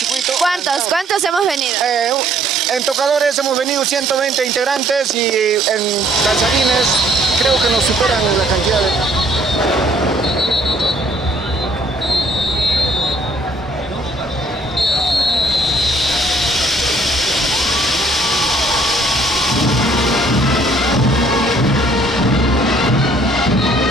circuito. ¿Cuántos? ¿Cuántos hemos venido? Eh, en tocadores hemos venido 120 integrantes y en danzarines creo que nos superan la cantidad de...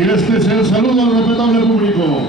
Y este es el saludo al respetable público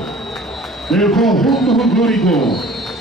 del conjunto folclórico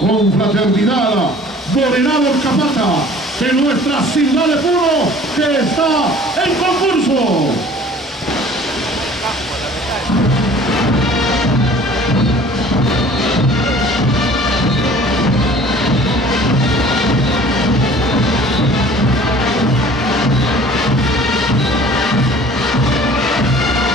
con fraternidad Morenado Capata de nuestra ciudad de Puro que está en concurso.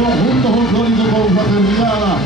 Conjunto folclórico con fraternidad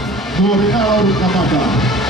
Morenada Urcapata.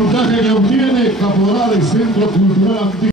Montaje que obtiene Caporal Centro Cultural Antiguo.